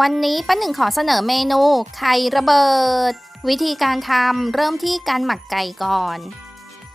วันนี้ป้าหนึ่งขอเสนอเมนูไข่ระเบิด วิธีการทำเริ่มที่การหมักไก่ก่อน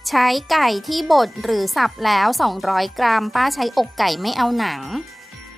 ใช้ไก่ที่บดหรือสับแล้ว 200 กรัม ป้าใช้อกไก่ไม่เอาหนัง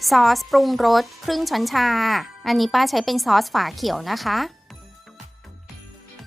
ซอสปรุงรสครึ่งช้อนชา อันนี้ป้าใช้เป็นซอสฝาเขียวนะคะ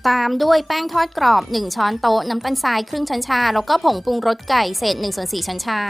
ตามด้วยแป้งทอดกรอบ 1 ช้อนโต๊ะน้ำตาลทรายครึ่งช้อนชา แล้วก็ผงปรุงรสไก่เศษ1ส่วน4ช้อนชา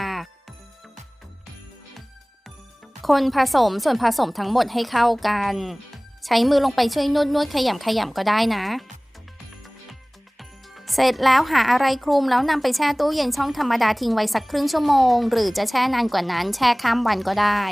คนผสมส่วนผสมทั้งหมดให้เข้ากัน ใช้มือลงไปช่วยนวดนวดขยำขยำก็ได้นะ เสร็จแล้วหาอะไรคลุมแล้วนำไปแช่ตู้เย็นช่องธรรมดาทิ้งไว้สักครึ่งชั่วโมง หรือจะแช่นานกว่านั้นแช่ข้ามวันก็ได้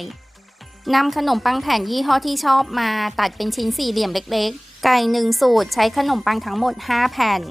นำขนมปังแผ่นยี่ห้อที่ชอบมาตัดเป็นชิ้นสี่เหลี่ยมเล็กๆ ไก่หนึ่งสูตรใช้ขนมปังทั้งหมด 5 แผ่น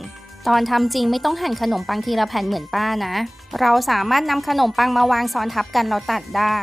ตอนทำจริงไม่ต้องหั่นขนมปังทีละแผ่นเหมือนป้านะ เราสามารถนำขนมปังมาวางซ้อนทับกันแล้วตัดได้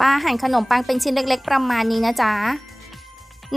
ป้าหั่นขนมปังเป็นชิ้นเล็กๆ ประมาณนี้นะจ๊ะ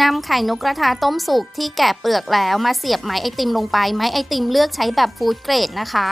นำไข่นกกระทาต้มสุกที่แกะเปลือกแล้วมาเสียบไม้ไอติมลงไป ไม้ไอติมเลือกใช้แบบฟู้ดเกรดนะคะ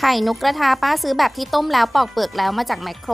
ไข่นกกระทาป้าซื้อแบบที่ต้มแล้วปอกเปลือกแล้วมาจากแมคโคร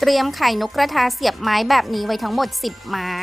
เตรียมไข่นกกระทาเสียบไม้แบบนี้ไว้ทั้งหมด 10 ไม้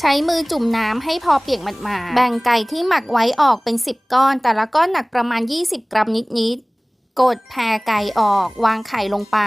ใช้มือจุ่มน้ำให้พอเปียกหมาดๆแบ่งไก่ที่หมักไว้ออกเป็น 10 ก้อน แต่ละก้อนหนักประมาณ 20 กรัมนิดๆกดแผ่ไก่ออกวางไข่ลงไป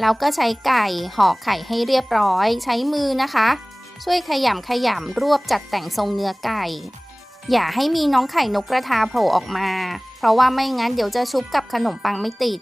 แล้วก็ใช้ไก่ห่อไข่ให้เรียบร้อย ใช้มือนะคะ ช่วยขยำขยำรวบจัดแต่งทรงเนื้อไก่ อย่าให้มีน้องไข่นกกระทาโผล่ออกมา เพราะว่าไม่งั้นเดี๋ยวจะชุบกับขนมปังไม่ติด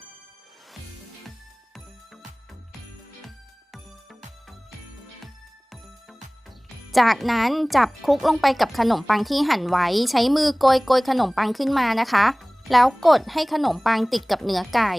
จากนั้นจับคลุกลงไปกับขนมปังที่หั่นไว้ ใช้มือโกยโกยขนมปังขึ้นมานะคะ แล้วกดให้ขนมปังติดกับเนื้อไก่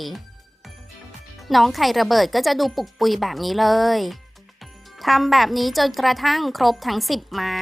น้องไข่ระเบิดก็จะดูปุกปุยแบบนี้เลยทำแบบนี้จนกระทั่งครบทั้ง 10 ไม้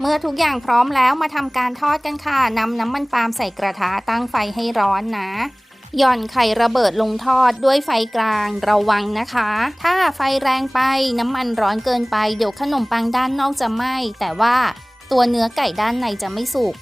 เมื่อทุกอย่างพร้อมแล้วมาทำการทอดกันค่ะนำน้ำมันปาล์มใส่กระทะตั้งไฟให้ร้อนนะหย่อนไข่ระเบิดลงทอดด้วยไฟกลางระวังนะคะ ถ้าไฟแรงไปน้ำมันร้อนเกินไป เดี๋ยวขนมปังด้านนอกจะไหม้แต่ว่าตัวเนื้อไก่ด้านในจะไม่สุก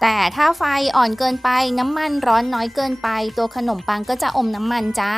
แต่ถ้าไฟอ่อนเกินไปน้ำมันร้อนน้อยเกินไป ตัวขนมปังก็จะอมน้ำมันจ้า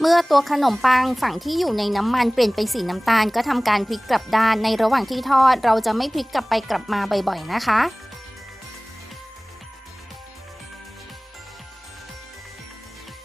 เมื่อตัวขนมปังฝั่งที่อยู่ในน้ำมันเปลี่ยนไปสีน้ำตาลก็ทำการพลิกกลับด้านในระหว่างที่ทอด เราจะไม่พลิกกลับไปกลับมาบ่อยๆนะคะ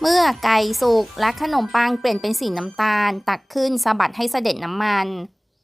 เมื่อไก่สุกและขนมปังเปลี่ยนเป็นสีน้ำตาล ตักขึ้นสะบัดให้เสด็จน้ำมัน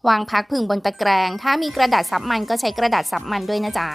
วางพักผึ่งบนตะแกรง ถ้ามีกระดาษซับมันก็ใช้กระดาษซับมันด้วยนะจ๊ะ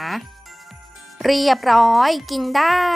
เรียบร้อยกินได้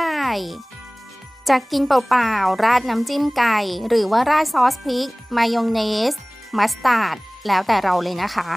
จะกินเปล่าๆ ราดน้ำจิ้มไก่ หรือว่าราดซอสพริก มายองเนส มัสตาร์ด แล้วแต่เราเลยนะคะ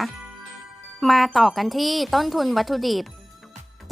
มาต่อกันที่ต้นทุนวัตถุดิบ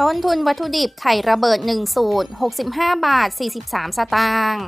ต้นทุนวัตถุดิบไข่ระเบิด 1 สูตร 65 บาท 43 สตางค์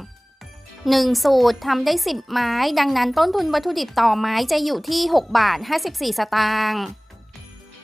1 สูตรทำได้ 10 ไม้ ดังนั้นต้นทุนวัตถุดิบต่อไม้จะอยู่ที่ 6 บาท 54 สตางค์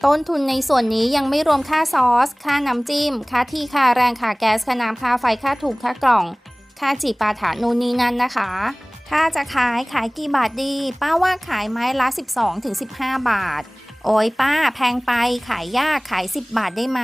ต้นทุนในส่วนนี้ยังไม่รวมค่าซอส ค่าน้ำจิ้ม ค่าที่ ค่าแรง ค่าแก๊ส ค่าน้ำ ค่าไฟ ค่าถูกค่ากล่อง ค่าจีปาถานูนนี่นั่นนะคะ ถ้าจะขายขายกี่บาทดี ป้าว่าขายไม้ละ 12-15 บาท โอ้ยป้าแพงไปขายยากขาย 10 บาทได้ไหม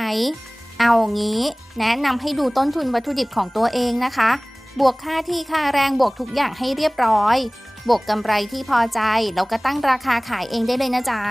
เอางี้ แนะนำให้ดูต้นทุนวัตถุดิบของตัวเองนะคะ บวกค่าที่ค่าแรงบวกทุกอย่างให้เรียบร้อย บวกกำไรที่พอใจ แล้วก็ตั้งราคาขายเองได้เลยนะจ๊ะ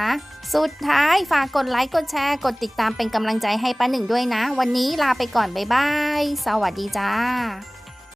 สุดท้ายฝากกดไลค์ กดแชร์ กดติดตามเป็นกำลังใจให้ป้าหนึ่งด้วยนะ วันนี้ลาไปก่อน บ๊ายบาย สวัสดีจ้า